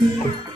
Música